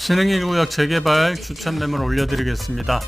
신흥일 구역 재개발 추천 매물 올려드리겠습니다.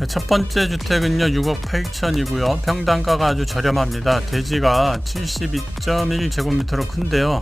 네, 첫 번째 주택은요 6억 8천이고요 평당가가 아주 저렴합니다. 대지가 72.1제곱미터로 큰데요.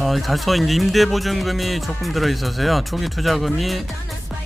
어, 다소 이제 임대보증금이 조금 들어있어서요 초기 투자금이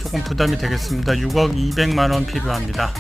조금 부담이 되겠습니다. 6억 200만 원 필요합니다.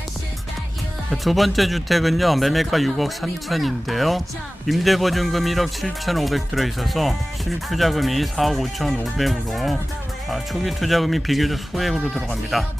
두 번째 주택은요 매매가 6억 3천인데요. 임대보증금 1억 7천5백 들어있어서 실투자금이 4억 5천 5백으로 아, 초기 투자금이 비교적 소액으로 들어갑니다.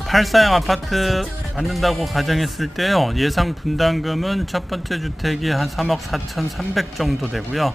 8사형 아파트 받는다고 가정했을 때요 예상 분담금은 첫 번째 주택이 한 3억 4천 3백 정도 되고요.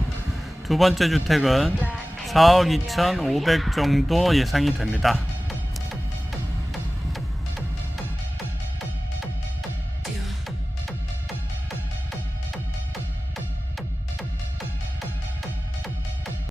두 번째 주택은 4억 2천 5백 정도 예상이 됩니다